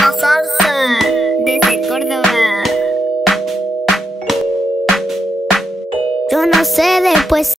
La salsa desde Córdoba. Yo no sé después.